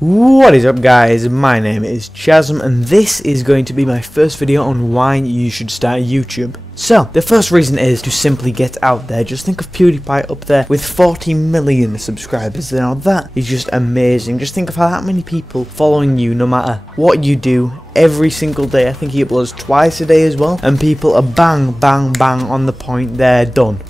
What is up guys, my name is Chasm and this is going to be my first video on why you should start YouTube. So, the first reason is to simply get out there. Just think of PewDiePie up there with 40 million subscribers. Now that is just amazing. Just think of how that many people following you no matter what you do every single day. I think he uploads twice a day as well. And people are bang, bang, bang on the point. They're done.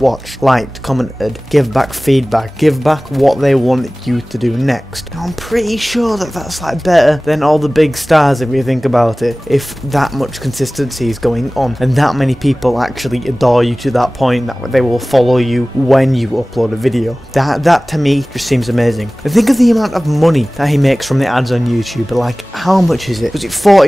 Watch, liked, commented, give back feedback, give back what they want you to do next. Now, I'm pretty sure that that's like better than all the big stars if you think about it. If that much consistency is going on and that many people actually adore you to that point that they will follow you when you upload a video. That that to me just seems amazing. And think of the amount of money that he makes from the ads on YouTube. Like how much is it? Was it 40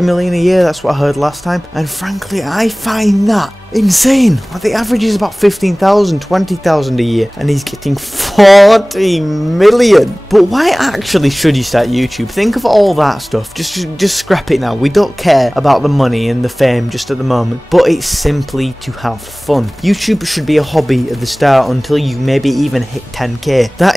million a year? That's what I heard last time. And frankly, I find that insane. Like the average is about 15,000, 20,000 a year, and he's getting 40 million. But why actually should you start YouTube? Think of all that stuff. Just, just scrap it now. We don't care about the money and the fame just at the moment, but it's simply to have fun. YouTube should be a hobby at the start until you maybe even hit 10k. That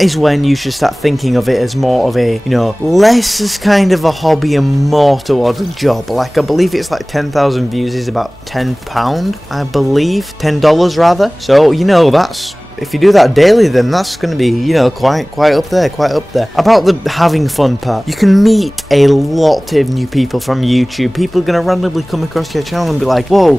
is when you should start thinking of it as more of a, you know, less as kind of a hobby and more towards a job. Like I believe it's like 10,000 views is about 10 pound. I I believe, $10 rather. So, you know, that's if you do that daily then that's going to be you know quite quite up there quite up there. About the having fun part you can meet a lot of new people from youtube. People are going to randomly come across your channel and be like whoa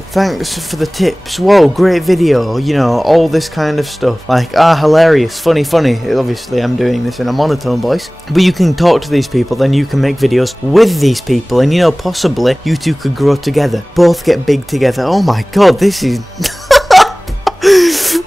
thanks for the tips. Whoa great video you know all this kind of stuff. Like ah hilarious. Funny funny. Obviously i'm doing this in a monotone voice. But you can talk to these people then you can make videos with these people. And you know possibly you two could grow together. Both get big together. Oh my god this is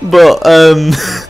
but um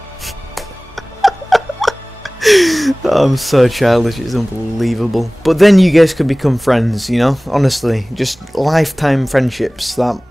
I'm so childish, it's unbelievable. But then you guys could become friends, you know? Honestly, just lifetime friendships that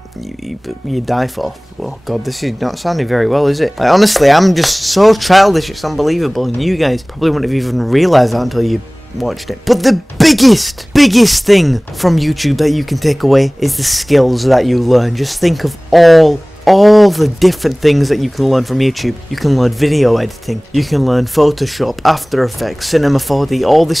you, you, you die for. Oh god, this is not sounding very well, is it? Like, honestly, I'm just so childish, it's unbelievable. And you guys probably wouldn't have even realised that until you watched it. But the biggest, biggest thing from YouTube that you can take away is the skills that you learn. Just think of all all the different things that you can learn from YouTube. You can learn video editing, you can learn Photoshop, After Effects, Cinema 4D, all this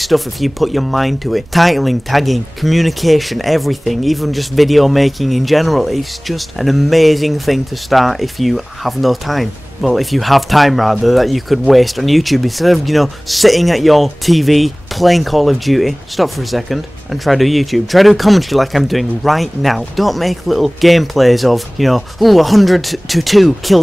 stuff if you put your mind to it. Titling, tagging, communication, everything, even just video making in general. It's just an amazing thing to start if you have no time well, if you have time rather, that you could waste on YouTube instead of, you know, sitting at your TV playing Call of Duty. Stop for a second and try to do YouTube. Try to do commentary like I'm doing right now. Don't make little gameplays of, you know, ooh, 100 to 2 kill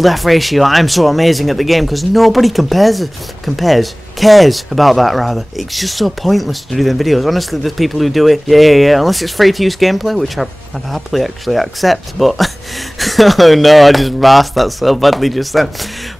death ratio. I'm so amazing at the game because nobody compares compares cares about that rather. It's just so pointless to do them videos. Honestly, there's people who do it. Yeah, yeah, yeah. Unless it's free to use gameplay, which I, I'd happily actually accept. But oh no, I just masked that so badly just then.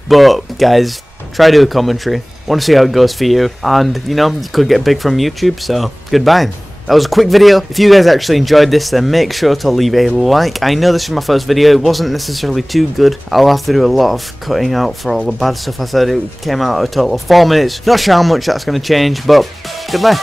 But guys, try to do a commentary. Want to see how it goes for you. And, you know, you could get big from YouTube, so goodbye. That was a quick video. If you guys actually enjoyed this, then make sure to leave a like. I know this is my first video. It wasn't necessarily too good. I'll have to do a lot of cutting out for all the bad stuff I said. It came out a total of 4 minutes. Not sure how much that's going to change, but goodbye.